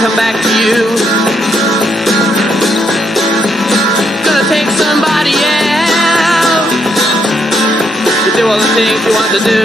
come back to you. Gonna take somebody else to do all the things you want to do.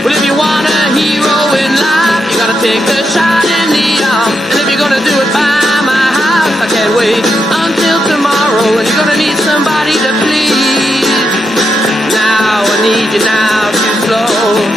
Well, if you want a hero in life, you gotta take a shot in the arm. And if you're gonna do it by my house, I can't wait until tomorrow. And you're gonna need somebody to please. Now I need you now too slow.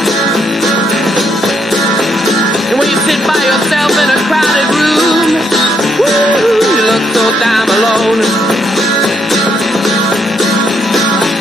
So damn alone.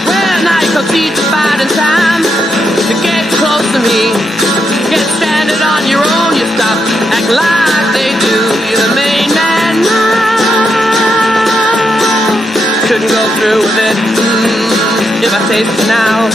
Well, now you can see it's finding time to get close to me. Get stranded on your own, you stop, act like they do. You're the main man now. Couldn't go through with it mm, if I taste it now.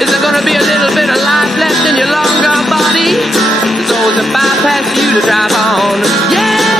Is there gonna be a little bit of life left in your long gone body? There's always a bypass for you to drive on. Yeah,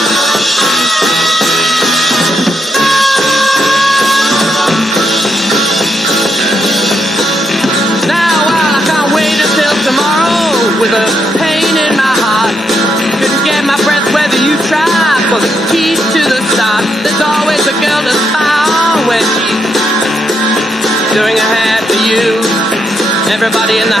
Лена.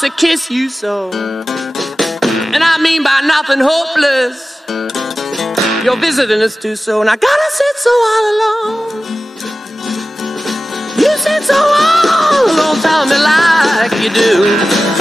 To kiss you so? And I mean by nothing hopeless. You're visiting us too so, and I gotta sit so all alone. You sit so all alone, tell me like you do.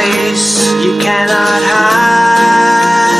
Face, you cannot hide.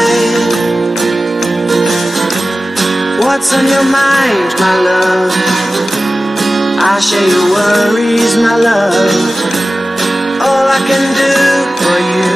What's on your mind, my love? I'll share your worries, my love. All I can do for you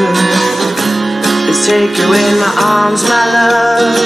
is take you in my arms, my love.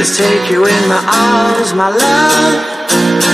Is take you in my arms, my love.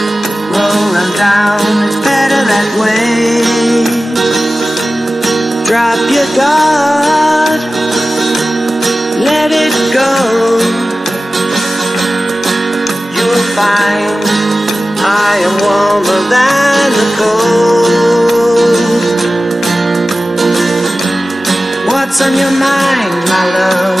On your mind, my love?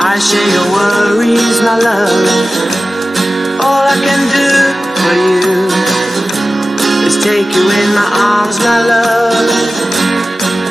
I share your worries, my love. All I can do for you is take you in my arms, my love.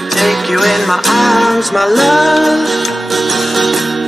Take you in my arms, my love.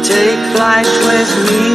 Take flight with me.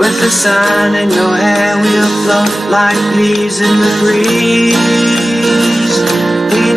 With the sun in your hair, we'll float like leaves in the breeze.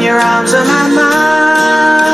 Your arms are my mind.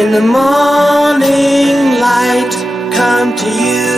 in the morning light come to you.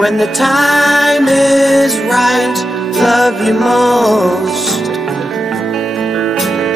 When the time is right love you most.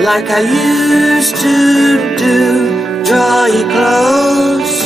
Like I used to do draw you close.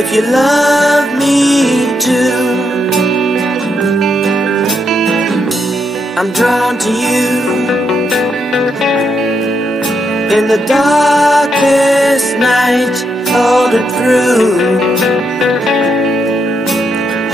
If you love me too I'm drawn to you the darkest night floated through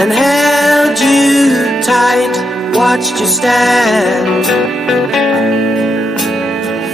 and held you tight, watched you stand.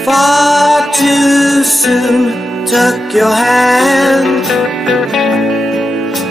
Far too soon took your hand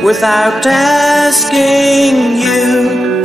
without asking you.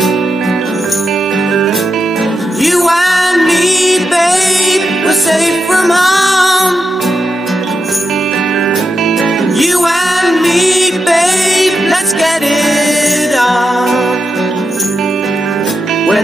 safe from harm.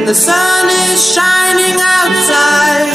the sun is shining outside,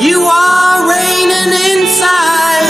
you are raining inside.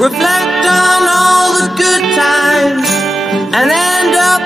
Reflect on all the good times and end up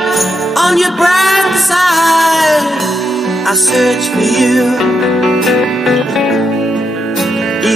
on your bright side. I search for you,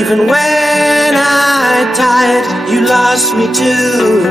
even when I tired, you lost me too.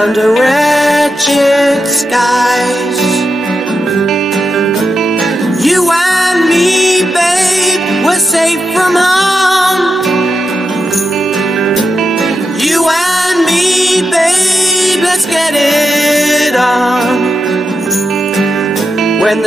Under wretched skies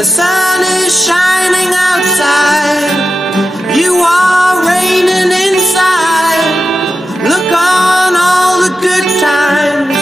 the sun is shining outside, you are raining inside. Look on all the good times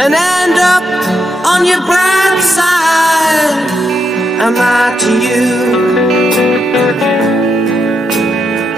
and end up on your bright side. Am I to you?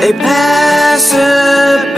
A passerby,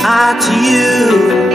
I to you.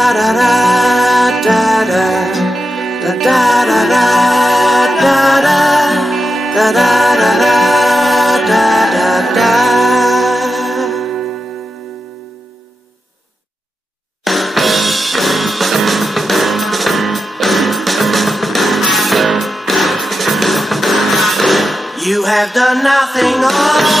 nothing.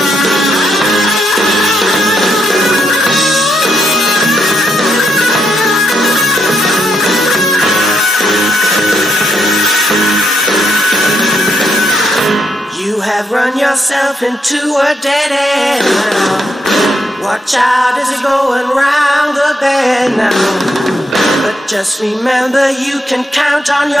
Just remember you can count on your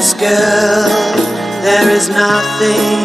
this girl. There is nothing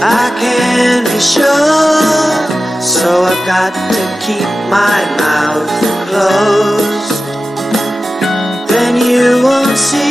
I can be sure. So I've got to keep my mouth closed. Then you won't see.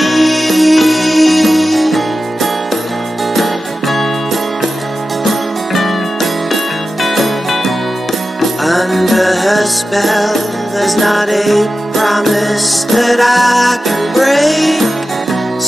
Under her spell, there's not a promise that I can break.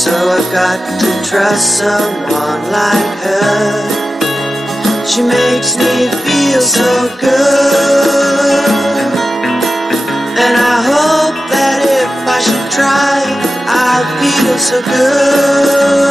So I've got to trust someone like her. She makes me feel so good. And I hope that if I should try, I'll feel so good.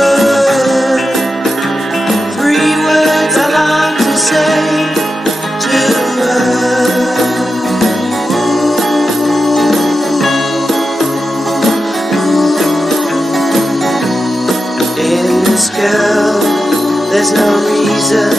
There's no reason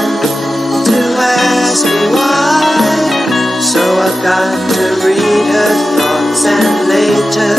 to ask me why. So I've got to read her thoughts and later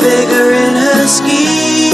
figure in her scheme.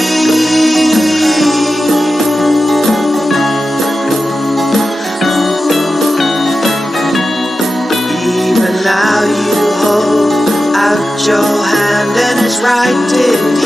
Even now you hold out your hand and it's right indeed.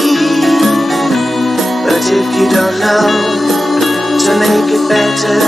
If you don't know to make it better,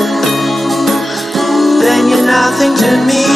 then you're nothing to me.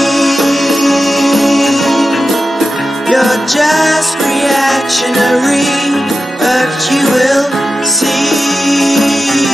You're just reactionary, but you will see.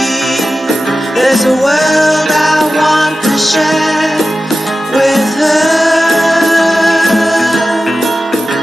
There's a world I want to share with her.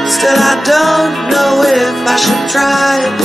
Still, I don't know if I should try.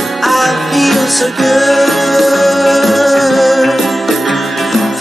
So good.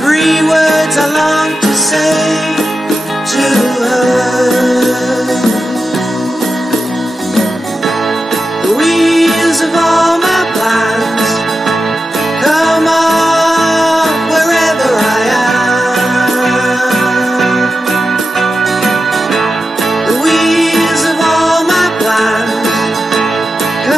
Three words I long to say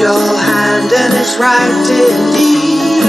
your hand and it's right indeed.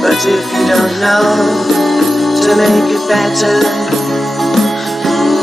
But if you don't know to make it better,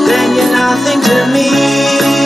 then you're nothing to me.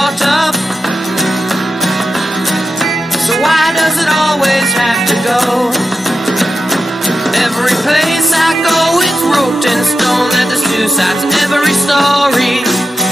Caught up. So why does it always have to go? Every place I go, it's wrote in stone that there's two sides to every story.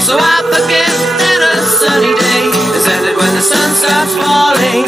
So I forget that a sunny day is ended when the sun starts falling,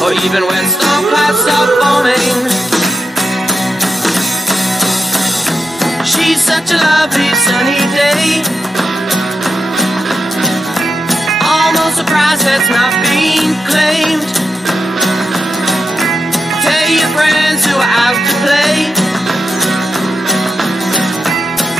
or even when storm clouds stop forming. She's such a lovely sunny day. Almost surprised that's not being claimed. Tell your friends who are out to play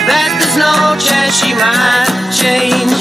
that there's no chance she might change.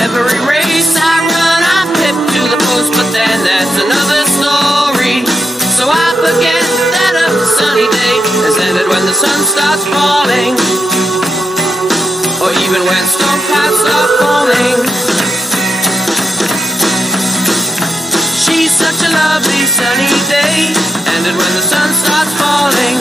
Every race I run, I pip to the post, but then that's another story. So I forget that a sunny day has ended when the sun starts falling, or even when storm clouds start lovely sunny day, ended when the sun starts falling.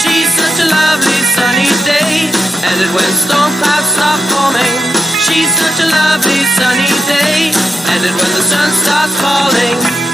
She's such a lovely sunny day, ended when storm clouds start forming. She's such a lovely sunny day, ended when the sun starts falling.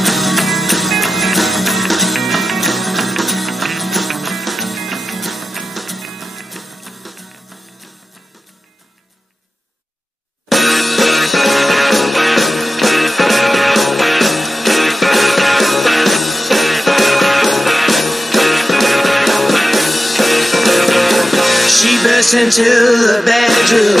Into the bedroom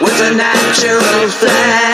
with a natural flair.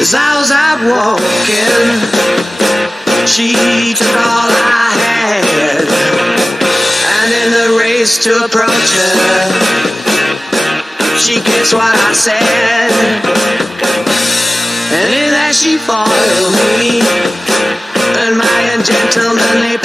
As I was out walking, she took all I had. And in the race to approach her, she gets what I said. And in that she followed me and my ungentlemanly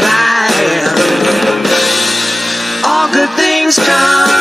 good things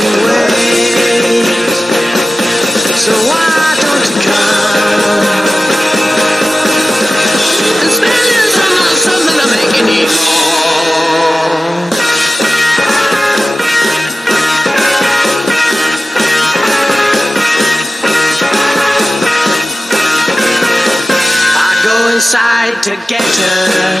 to get her,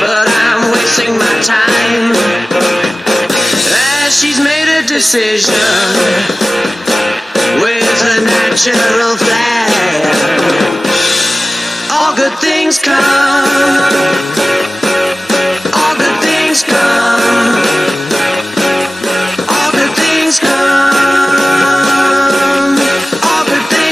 but I'm wasting my time. As she's made a decision with a natural flair. All good things come.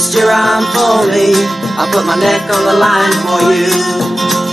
If I twist your arm for me, I'll put my neck on the line for you.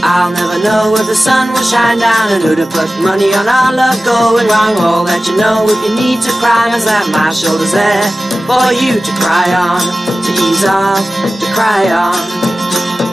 I'll never know if the sun will shine down and who to put money on our love going wrong. All that you know if you need to cry is that my shoulder's there for you to cry on, to ease off, to cry on.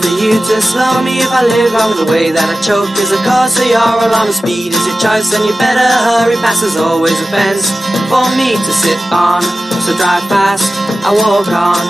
For you to slow me if I live wrong. The way that I choke is a cause, so your alarm speed is your choice, and you better hurry past. There's always a fence for me to sit on. So drive fast, I walk on.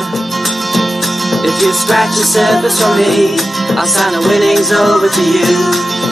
If you scratch the surface for me, I'll sign the winnings over to you.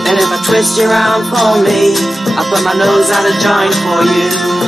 And if I twist your arm for me, I'll put my nose out of joint for you.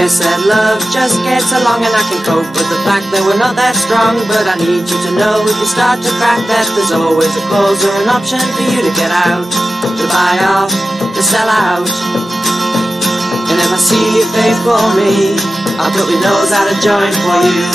I guess that love just gets along and I can cope with the fact that we're not that strong. But I need you to know if you start to crack that there's always a clause or an option for you to get out, to buy off, to sell out. And if I see you fade for me, I'll put my nose out of joint for you.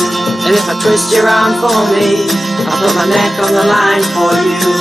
And if I twist your arm for me, I'll put my neck on the line for you.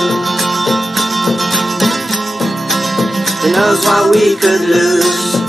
Who knows what we could lose?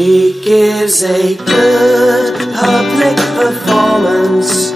She gives a good public performance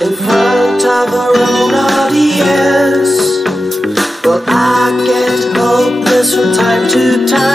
in front of her own audience. Well, I get hopeless from time to time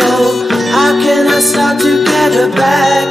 go. How can I start to get her back?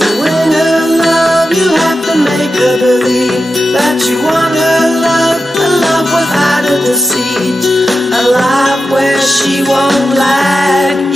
To win her love, you have to make her believe that you want her love, a love without a deceit, a life where she won't lag.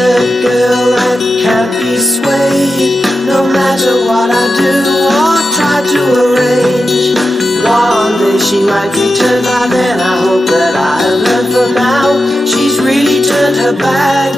A girl that can't be swayed. No matter what I do or try to arrange One day she might return by then I hope that I have learned from now. She's really turned her back.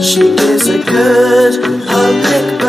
She gives a good public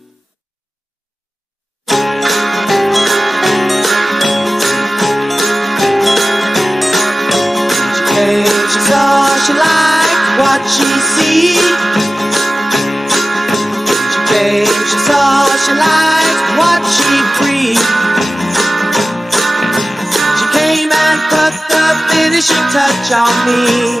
finishing touch on me.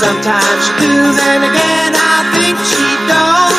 Sometimes she do, then again I think she don't.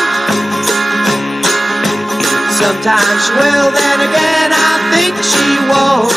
Sometimes she will, then again I think she won't.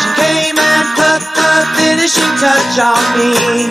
She came and put the finishing touch on me.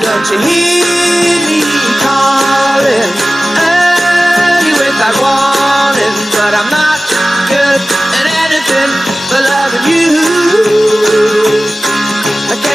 Don't you hear me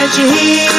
Can't you hear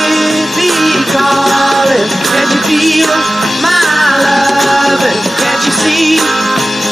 me calling? Can't you feel my loving? Can't you see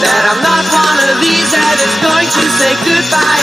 that I'm not one of these that is going to say goodbye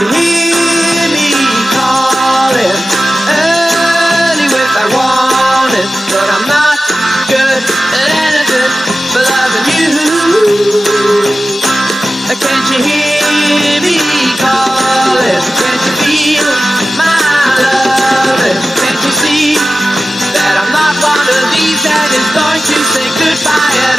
Don't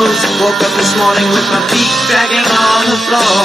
a. Woke up this morning with my feet dragging on the floor.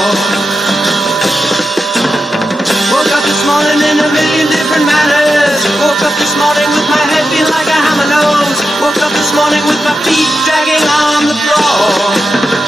Woke up this morning in a million different manners. Woke up this morning with my head feeling like a hammer nose. Woke up this morning with my feet dragging on the floor.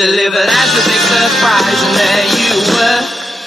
Delivered as a big surprise, and there you were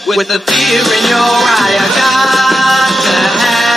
with the fear in your eye. I got to have